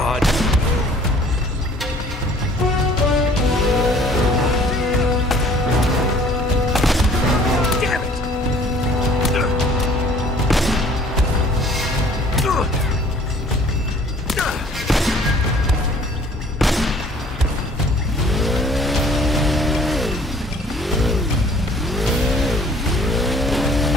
God.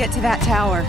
Get to that tower.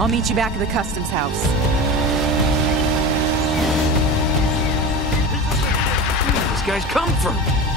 I'll meet you back at the customs house. These guys come from?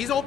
He's all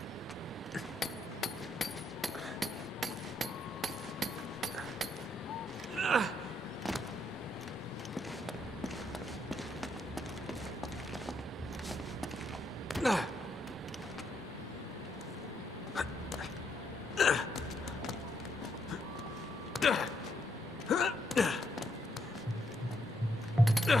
here.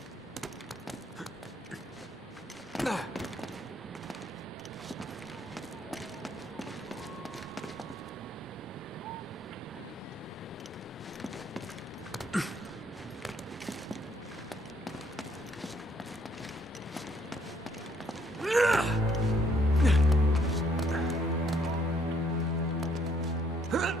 Huh?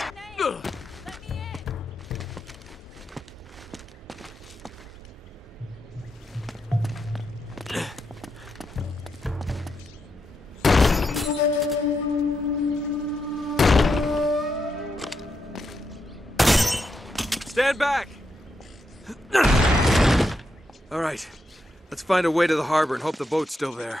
Let's find a way to the harbor and hope the boat's still there.